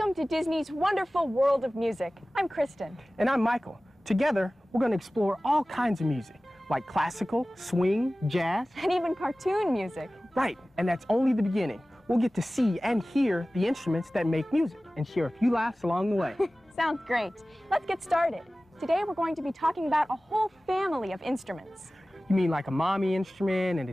Welcome to Disney's wonderful world of music. I'm Kristen. And I'm Michael. Together, we're going to explore all kinds of music, like classical, swing, jazz. And even cartoon music. Right, and that's only the beginning. We'll get to see and hear the instruments that make music and share a few laughs along the way. Sounds great. Let's get started. Today we're going to be talking about a whole family of instruments. You mean like a mommy instrument and a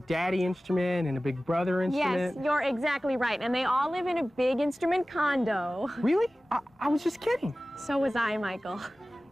daddy instrument and a big brother instrument? Yes, you're exactly right. And they all live in a big instrument condo. Really? I, I was just kidding. So was I, Michael.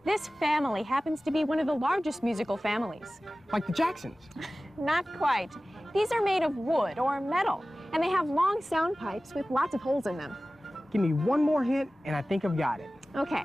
This family happens to be one of the largest musical families. Like the Jacksons? Not quite. These are made of wood or metal, and they have long sound pipes with lots of holes in them. Give me one more hint, and I think I've got it. Okay.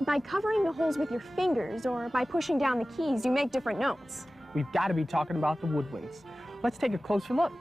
By covering the holes with your fingers or by pushing down the keys, you make different notes we've got to be talking about the woodwinds. Let's take a closer look.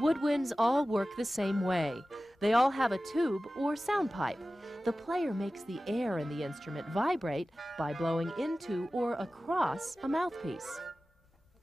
Woodwinds all work the same way. They all have a tube or sound pipe. The player makes the air in the instrument vibrate by blowing into or across a mouthpiece.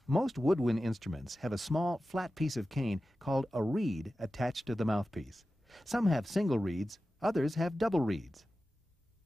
Most woodwind instruments have a small, flat piece of cane called a reed attached to the mouthpiece. Some have single reeds, others have double reeds.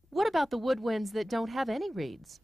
What about the woodwinds that don't have any reeds?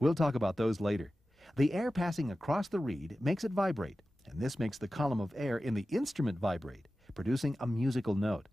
We'll talk about those later. The air passing across the reed makes it vibrate, and this makes the column of air in the instrument vibrate, producing a musical note.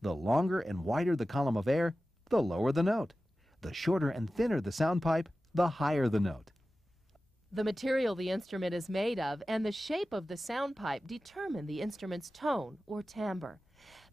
The longer and wider the column of air, the lower the note. The shorter and thinner the sound pipe, the higher the note. The material the instrument is made of and the shape of the sound pipe determine the instrument's tone or timbre.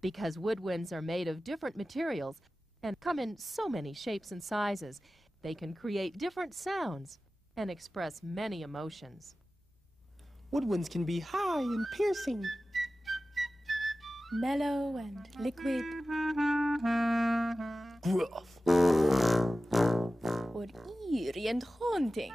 Because woodwinds are made of different materials and come in so many shapes and sizes, they can create different sounds and express many emotions. Woodwinds can be high and piercing, mellow and liquid, gruff, or eerie and haunting.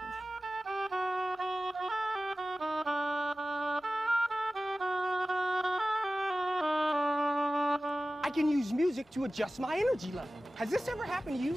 I can use music to adjust my energy level. Has this ever happened to you?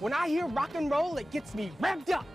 When I hear rock and roll, it gets me revved up.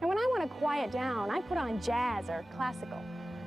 And when I want to quiet down, I put on jazz or classical.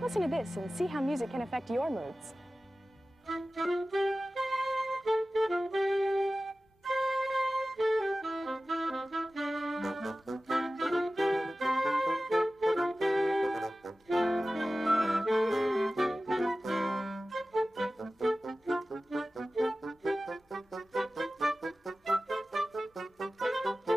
Listen to this and see how music can affect your moods.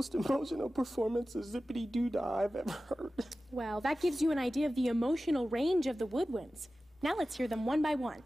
Most emotional performance of Zip-a-Dee-Doo-Dah I've ever heard. Well, that gives you an idea of the emotional range of the woodwinds. Now let's hear them one by one.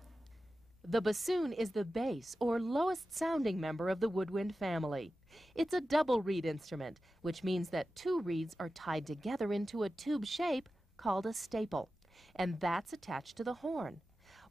The bassoon is the bass or lowest sounding member of the woodwind family. It's a double reed instrument, which means that two reeds are tied together into a tube shape called a staple, and that's attached to the horn.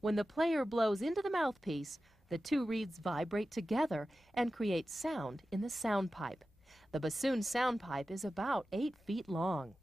When the player blows into the mouthpiece, the two reeds vibrate together and create sound in the sound pipe. The bassoon sound pipe is about 8 feet long.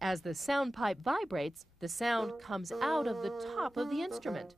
As the sound pipe vibrates, the sound comes out of the top of the instrument.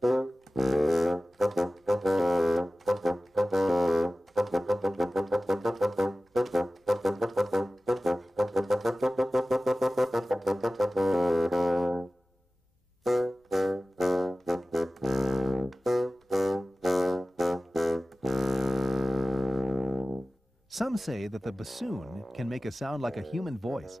Say that the bassoon can make a sound like a human voice.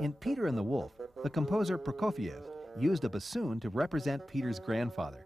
In Peter and the Wolf, the composer Prokofiev used a bassoon to represent Peter's grandfather.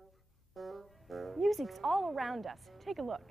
Music's all around us. Take a look.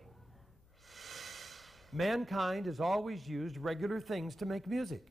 Mankind has always used regular things to make music.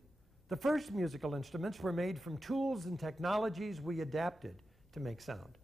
The first musical instruments were made from tools and technologies we adapted to make sound.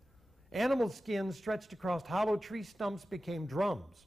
Animal skins stretched across hollow tree stumps became drums.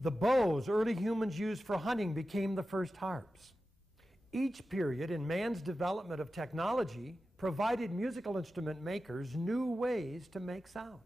The bows early humans used for hunting became the first harps. Each period in man's development of technology provided musical instrument makers new ways to make sound.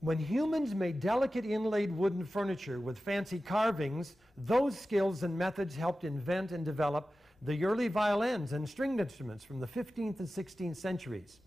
When humans made delicate inlaid wooden furniture with fancy carvings, those skills and methods helped invent and develop the early violins and stringed instruments from the 15th and 16th centuries.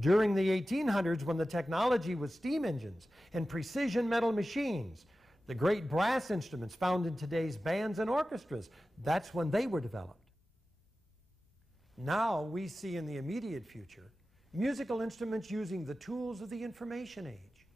During the 1800s, when the technology was steam engines and precision metal machines, the great brass instruments found in today's bands and orchestras, that's when they were developed. Now we see in the immediate future musical instruments using the tools of the information age,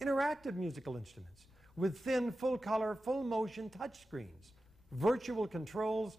interactive musical instruments with thin, full color, full motion touchscreens, virtual controls,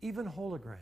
even holograms.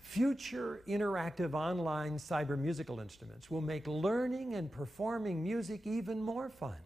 Future interactive online cyber musical instruments will make learning and performing music even more fun.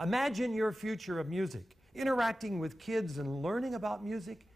Imagine your future of music, interacting with kids and learning about music,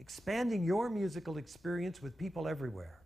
expanding your musical experience with people everywhere.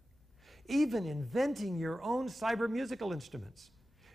Even inventing your own cyber musical instruments,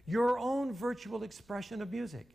your own virtual expression of music.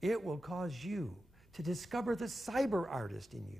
It will cause you to discover the cyber artist in you.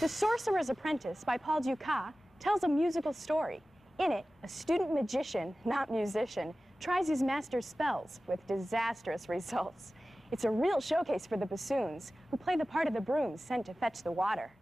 The Sorcerer's Apprentice by Paul Dukas tells a musical story. In it, a student magician, not musician, tries his master's spells with disastrous results. It's a real showcase for the bassoons, who play the part of the brooms sent to fetch the water.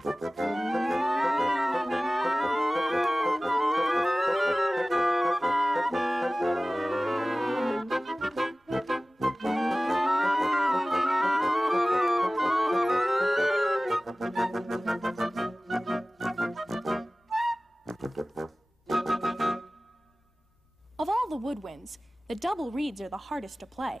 The double reeds are the hardest to play.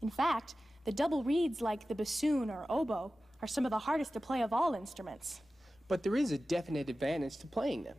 In fact, the double reeds like the bassoon or oboe are some of the hardest to play of all instruments. But there is a definite advantage to playing them.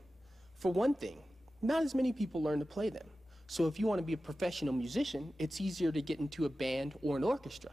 For one thing, not as many people learn to play them. So if you want to be a professional musician, it's easier to get into a band or an orchestra.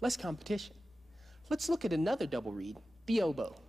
Less competition. Let's look at another double reed, the oboe.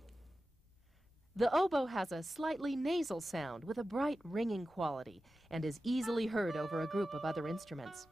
The oboe has a slightly nasal sound with a bright ringing quality and is easily heard over a group of other instruments.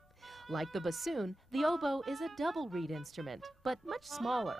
Like the bassoon, the oboe is a double reed instrument, but much smaller.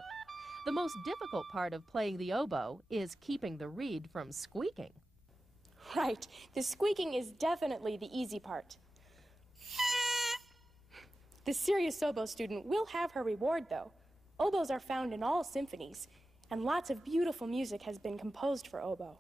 The most difficult part of playing the oboe is keeping the reed from squeaking. Right, the squeaking is definitely the easy part. The serious oboe student will have her reward, though. Oboes are found in all symphonies, and lots of beautiful music has been composed for oboe.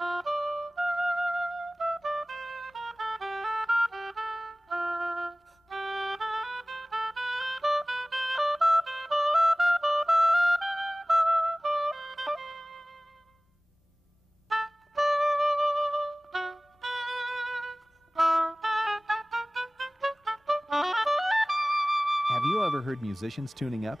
You ever heard musicians tuning up?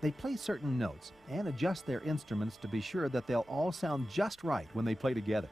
They play certain notes and adjust their instruments to be sure that they'll all sound just right when they play together.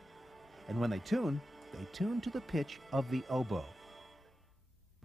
And when they tune, they tune to the pitch of the oboe.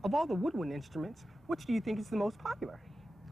Of all the woodwind instruments, which do you think is the most popular?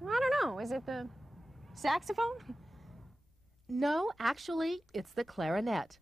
I don't know. Is it the saxophone? No, actually, it's the clarinet.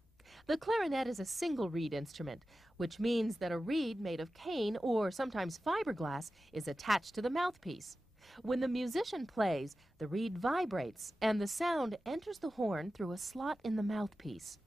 The clarinet is a single reed instrument, which means that a reed made of cane or sometimes fiberglass is attached to the mouthpiece. When the musician plays, the reed vibrates and the sound enters the horn through a slot in the mouthpiece.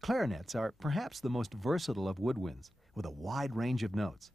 Clarinets are perhaps the most versatile of woodwinds, with a wide range of notes.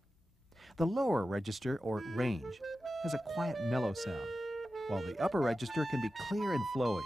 The lower register, or range, has a quiet, mellow sound, while the upper register can be clear and flowing.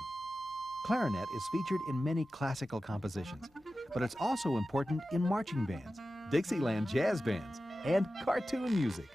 Clarinet is featured in many classical compositions, but it's also important in marching bands, Dixieland jazz bands, and cartoon music.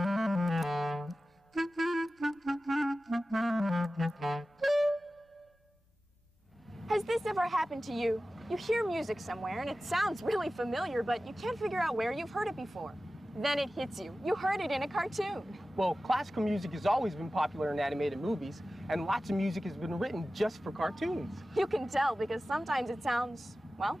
Has this ever happened to you? You hear music somewhere and it sounds really familiar, but you can't figure out where you've heard it before. Then it hits you. You heard it in a cartoon. Well, classical music has always been popular in animated movies, and lots of music has been written just for cartoons. You can tell because sometimes it sounds, well,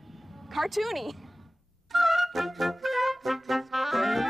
cartoony.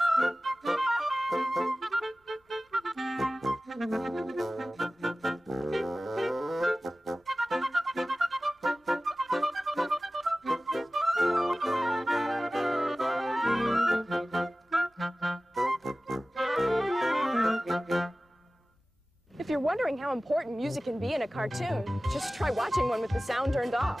wondering how important music can be in a cartoon, just try watching one with the sound turned off.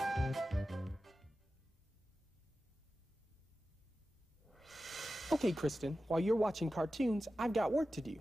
Okay, Kristen, while you're watching cartoons, I've got work to do.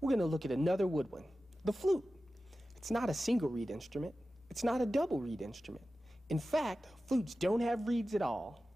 We're going to look at another woodwind, the flute. It's not a single reed instrument, it's not a double reed instrument. In fact, flutes don't have reeds at all.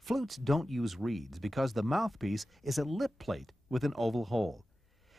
Flutes don't use reeds because the mouthpiece is a lip plate with an oval hole.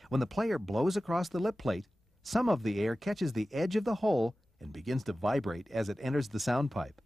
When the player blows across the lip plate, some of the air catches the edge of the hole and begins to vibrate as it enters the sound pipe.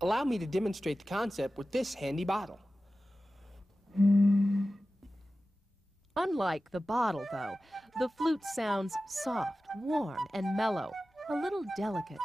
Allow me to demonstrate the concept with this handy bottle. Unlike the bottle, though, the flute sounds soft, warm, and mellow, a little delicate.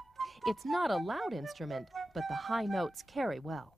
It's not a loud instrument, but the high notes carry well.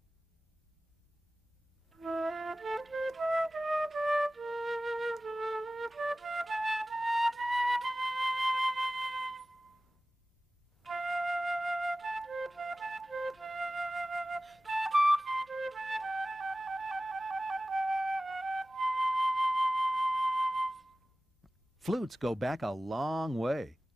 Flutes go back a long way.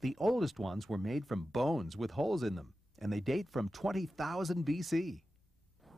The oldest ones were made from bones with holes in them, and they date from 20,000 BC.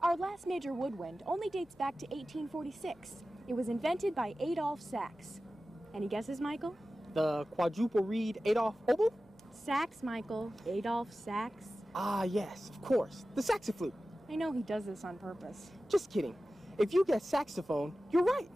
Our last major woodwind only dates back to 1846. It was invented by Adolph Sax. Any guesses, Michael? The quadruple reed Adolf Oboe? Sax, Michael. Adolph Sax. Ah, yes, of course. The saxoflute. I know he does this on purpose. Just kidding. If you guess saxophone, you're right.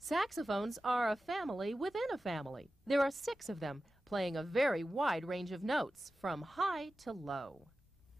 Saxophones are a family within a family. There are six of them, playing a very wide range of notes, from high to low.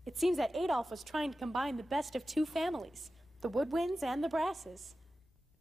It seems that Adolf was trying to combine the best of two families the woodwinds and the brasses.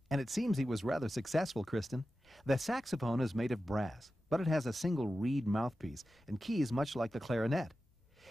And it seems he was rather successful, Kristen. The saxophone is made of brass, but it has a single reed mouthpiece and keys much like the clarinet.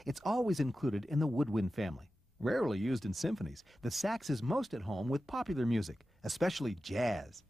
It's always included in the woodwind family. Rarely used in symphonies, the sax is most at home with popular music, especially jazz.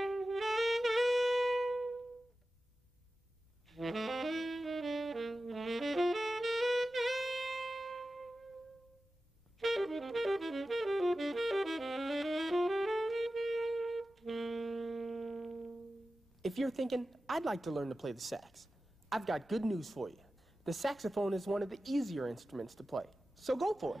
If you're thinking, I'd like to learn to play the sax, I've got good news for you. The saxophone is one of the easier instruments to play, so go for it.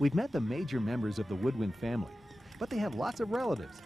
We've met the major members of the woodwind family, but they have lots of relatives.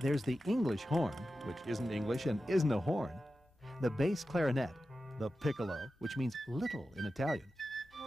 There's the English horn, which isn't English and isn't a horn, the bass clarinet, the piccolo, which means little in Italian,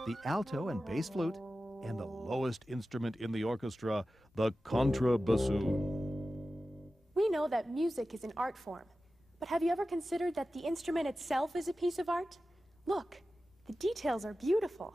the alto and bass flute, and the lowest instrument in the orchestra, the contrabassoon. We know that music is an art form, but have you ever considered that the instrument itself is a piece of art? Look, the details are beautiful.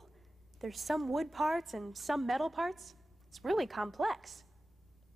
There's some wood parts and some metal parts. It's really complex.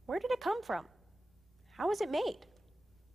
Where did it come from? How was it made?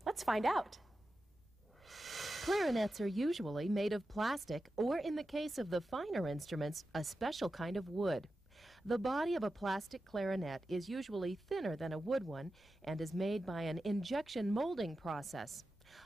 Let's find out. Clarinets are usually made of plastic, or in the case of the finer instruments, a special kind of wood. The body of a plastic clarinet is usually thinner than a wood one and is made by an injection molding process.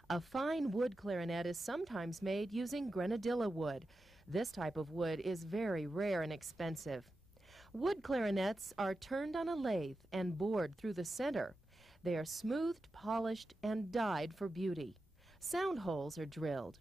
A fine wood clarinet is sometimes made using grenadilla wood. This type of wood is very rare and expensive. Wood clarinets are turned on a lathe and bored through the center. They are smoothed, polished, and dyed for beauty. Sound holes are drilled.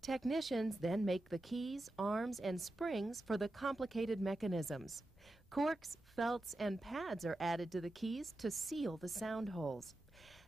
Technicians then make the keys, arms, and springs for the complicated mechanisms. Corks, felts, and pads are added to the keys to seal the sound holes.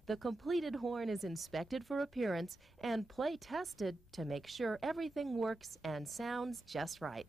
The completed horn is inspected for appearance and play tested to make sure everything works and sounds just right.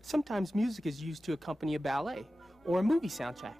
Sometimes music is used to accompany a ballet or a movie soundtrack.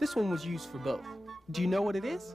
This one was used for both. Do you know what it is?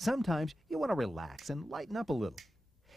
Sometimes you want to relax and lighten up a little.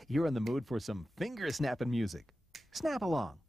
You're in the mood for some finger snapping music. Snap along.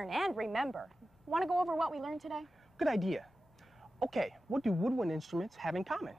Learn and remember. Want to go over what we learned today? Good idea. Okay, what do woodwind instruments have in common?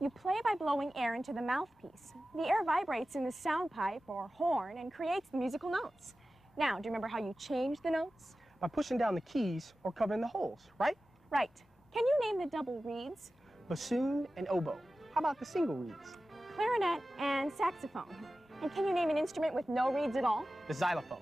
You play by blowing air into the mouthpiece. The air vibrates in the sound pipe or horn and creates the musical notes. Now, do you remember how you change the notes? By pushing down the keys or covering the holes, right? Right. Can you name the double reeds? Bassoon and oboe. How about the single reeds? Clarinet and saxophone. And can you name an instrument with no reeds at all? The xylophone.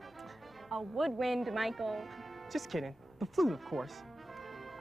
A woodwind, Michael. Just kidding. The flute, of course.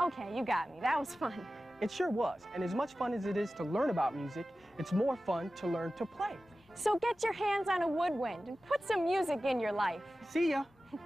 Okay, you got me. That was fun. It sure was. And as much fun as it is to learn about music, it's more fun to learn to play. So get your hands on a woodwind and put some music in your life. See ya.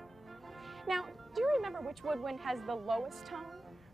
Now, do you remember which woodwind has the lowest tone?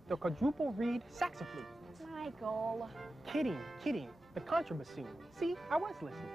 The quadruple reed saxophone. Michael. Kidding, kidding. The contrabassoon. See, I was listening.